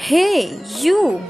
Hey, you!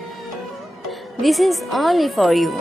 This is only for you.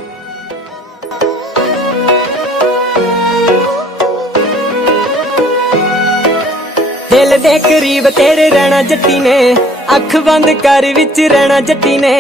ਦਿਲ ਦੇ ਕਰੀਬ ਤੇਰੇ ਰਹਿਣਾ ਜੱਟੀ ਨੇ ਅੱਖ ਬੰਦ ਕਰ ਵਿੱਚ ਰਹਿਣਾ ਜੱਟੀ ਨੇ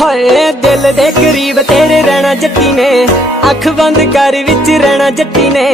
ਹਾਏ ਦਿਲ ਦੇ ਕਰੀਬ ਤੇਰੇ ਰਹਿਣਾ ਜੱਟੀ ਨੇ ਅੱਖ ਬੰਦ ਕਰ ਵਿੱਚ ਰਹਿਣਾ ਜੱਟੀ ਨੇ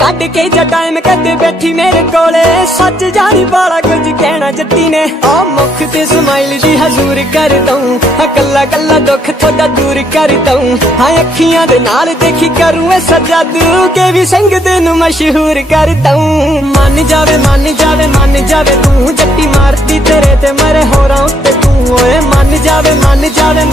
ਕੱਢ ਕੇ ਜਾਂ ਟਾਈਮ ਕਦੇ ਬੈਠੀ ਮੇਰੇ ਕੋਲੇ ਸੱਚ ਜਾਣੀ ਬਾਲਾ ਕੁਝ ਕਹਿਣਾ ਜੱਟੀ ਨੇ। ਆ ਮੁਖ ਤੇ ਸਮਾਈਲ ਦੀ ਹਜ਼ੂਰ ਕਰ ਦਊਂ। ਕੱਲਾ ਕੱਲਾ ਦੁੱਖ ਤੁਹਾਡਾ ਦੂਰ ਕਰ ਦਊਂ। ਹਾਂ ਅੱਖੀਆਂ ਦੇ ਨਾਲ ਦੇਖੀ ਕਰੂੰ ਐ ਸਜਾਦੂ ਕੇ ਵੀ ਸੰਗਤ ਨੂੰ ਮਸ਼ਹੂਰ ਕਰ ਦਊਂ। ਮੰਨ ਜਾਵੇ ਮੰਨ ਜਾਵੇ ਮੰਨ ਜਾਵੇ ਤੂੰ। ਜੱਟੀ ਮਾਰਦੀ ਤੇਰੇ ਤੇ ਮਰੇ ਹੋਰਾਂ ਉੱਤੇ ਤੂੰ। ਓਏ ਮੰਨ ਜਾਵੇ ਮੰਨ ਜਾਵੇ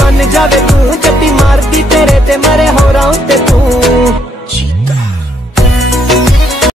ਮੰਨ ਜਾਵੇ ਤੂੰ। ਜੱਟੀ ਮਾਰ